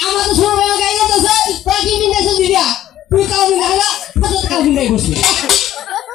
আমার তো ভাই গাই গেছে তোরা কি বিন্দেছে দিদিয়া তুই কাউ বিন্দা না কত কাউ বিন্দাই বসবি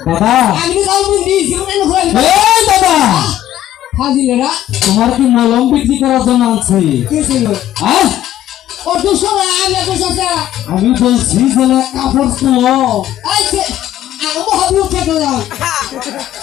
দাদা আমি কাউ বিন্দি জীবনে ঘুরে এই দাদা হাজিলে না তোমার কি মলম বিক্রি করার জন্য আনছি? কি ছিল? হ্যাঁ? ও দুশো আমি টাকা আমি বলছি যে কাপড় তো আইছে আমি ভাবি উঠে গেলাম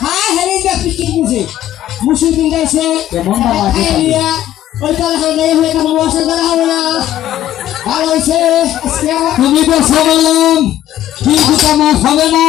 হ্যাঁ হেরে যা পিটি দিছে মুসি বিন্দাইছে কেমন দাম আছে তাদের? খাইলিয়া ওই কাল হান্ডাই হয়ে কাম ওয়াশা করা হবে না ভালো হয়েছে আজকে আমার তুমি বলছো বললাম কিন্তু কামাজ হবে না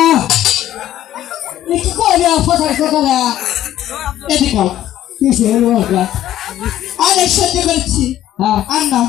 কি করে ফটো ফটো না এদিকে কিসে হলো ওটা অনেক সহ্য করেছি হ্যাঁ আর না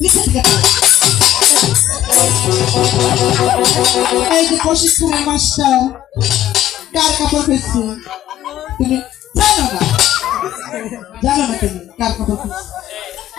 নিচে থেকে এই যে প্রশিক্ষণের মাস্টার কার কাপড় খুঁজছে তুমি জানো না জানো না তুমি কার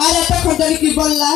আর এতক্ষণ ধরে কি বললা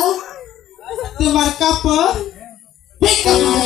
তোমার কাপড় ঠিক কাপড়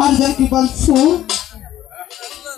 আর ধরে কি বলছো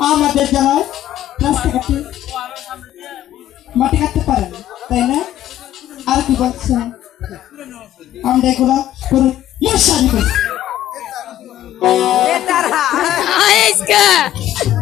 আমাদের জেলায় রাস্তা মাটি কাটতে পারে তাই না আর কি বলছো আমরা এগুলো করে মশারি করছি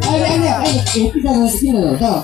আরে আরে আরে এই কি দাও কি দাও দাও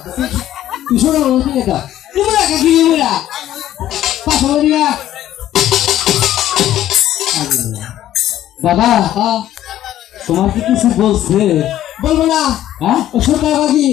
তুই ছোট বড় কি দাও তুমি না কি দিবি না পাশে দিয়া দাদা হ্যাঁ তোমার কি কিছু বলছে বলব না হ্যাঁ ও ছোট বাকি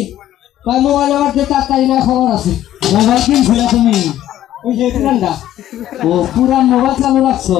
ভাই মোবাইল আমার যে তাড়াতাড়ি খবর আছে মোবাইল কিনছিলে তুমি ওই যে ও পুরান মোবাইল চালু রাখছো?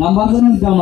নাম্বার তো নিতে দাও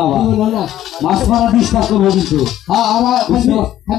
না মাছ মারা করব কিন্তু। হ্যাঁ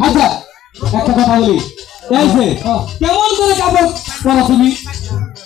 আচ্ছা একটা কথা বলি। কেমন করে কাপড় পরো তুমি?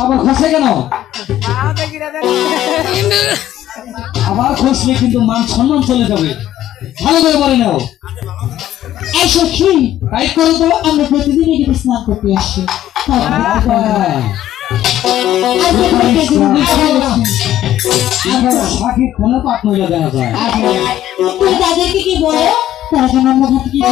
আবার খসে কেন? আবার খসলে কিন্তু মান সম্মান চলে যাবে। ভালো করে বলে নাও। এই সখী টাইট করো তো আমরা প্রতিদিন এদিকে স্নান করতে আসছি কোনো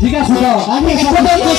ঠিক আছে তো তো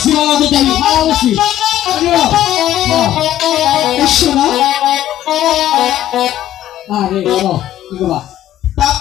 আরে কি বাবা পাপ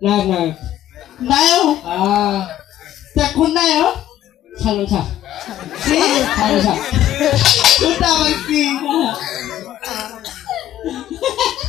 না না নায়ো আহ তখন নায়ো ছাড়ো ছাড় ছাড়ো কি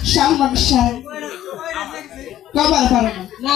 শাহ কবার পারো না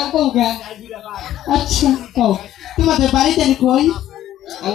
আচ্ছা কও তোমাদের বাড়িতে আমি কই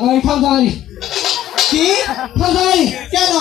আমি খামসা বাড়ি কি খামসা বাড়ি কেন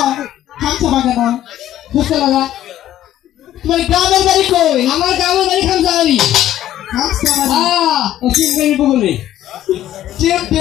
খামসা বা কেন বুঝতে লাগা তোমার গ্রামের বাড়ি কই আমার গ্রামের বাড়ি খামসা বাড়ি খামসা বাড়ি হ্যাঁ ও চিংড়ি বগলে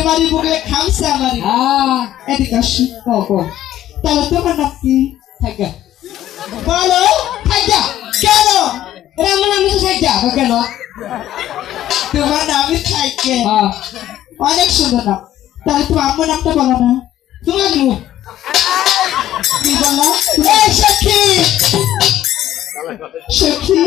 বাড়ি বগলে খামসা বাড়ি হ্যাঁ এদিকে আসি তাহলে তোমার নাম কি থাকা বলো থাকা কেন এটা আমার নাম তো থাকা কেন তোমার নামই থাকে অনেক সুন্দর নাম তাহলে তোমার আম্মুর নামটা বলো না তোমার কি কি বলো এই সখী সখী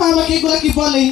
আমাকে এগুলো কি বলে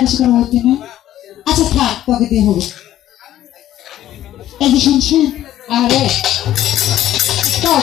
কিছু করে বলতে না আচ্ছা থাক, তোকে দিয়ে হবে। এই যে শুনছেন আরে। হয়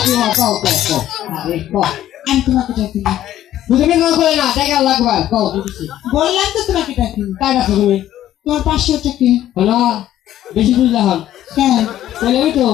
আমি তোমাকে ডাকি না। বুঝবি না করে না? টাকা লাগবে বললাম তো তোমাকে ডাকি। টাকা তুমি তোমার পাঁচশো টাকা হলো বেশি বুঝলাম কেন? চলে তো।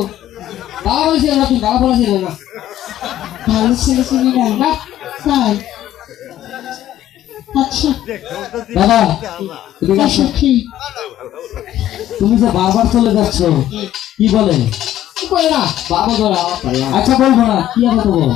বাবা বলছিল না, বাবা বলেছিল না। ভালো ছেলে ছিল না। তাই তুমি যে বারবার চলে যাচ্ছ কি বলে? আচ্ছা বলব না কি কথা বলো?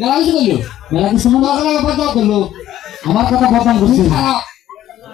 মেলা কিছু করল মেলা কিছু আমার কথা করল আমার কথা বদনাম করছে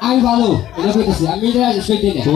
আমি ভালো এটা কইতেছি আমি এটা সইতে না। ও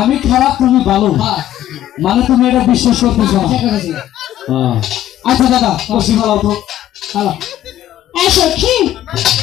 আমি খারাপ তুমি ভালো। হ্যাঁ। মানে তুমি এটা বিশ্বাস করতেছ হ্যাঁ। আচ্ছা দাদা বসি ভালো তো। হ্যালো। এই সখী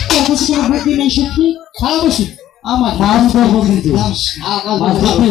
তোর কাছে বুদ্ধি নেই সখী ভালো বসি আমার মাছ ধরবো কিন্তু।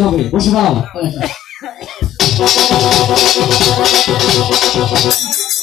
হবে। বসে ভালো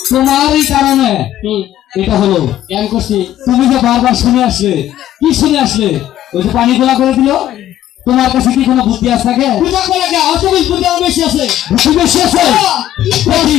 তোমারই কারণে এটা হলো। আমি করছি? তুমি যে বারবার শুনে আসলে কি শুনে আসলে? ওই যে পানি গোলা করে দিল? তোমার কাছে কি কোনো বুদ্ধি আছে থাকে বেশি আছে। বুদ্ধি বেশি আছে? দেখি।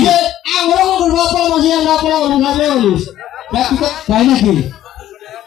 আমরা করব আপনার মাঝে আমরা আপনার অনুভবে বলিস তাই নাকি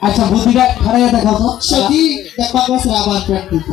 আচ্ছা বুদ্ধিটা খারাইয়া দেখাও তো। সত্যি দেখবা ক্লাস আবার প্র্যাকটিস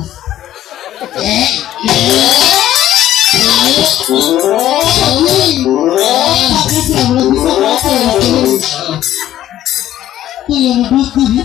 তুই অনুভূত দিবি?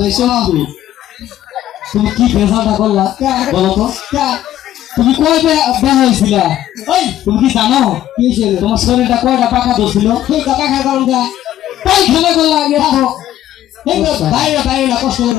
বসে তুমি কি ফেসাটা করলা? বলো তো। তুমি কয় বেয়া হয়েছিলা তুমি কি জানো? কি তোমার শরীরটা কয়টা পাকা ধরছিল? তুই কথা খাই কারণ তাই খেলে করলা আগে বাইরে বাইরে কষ্ট করে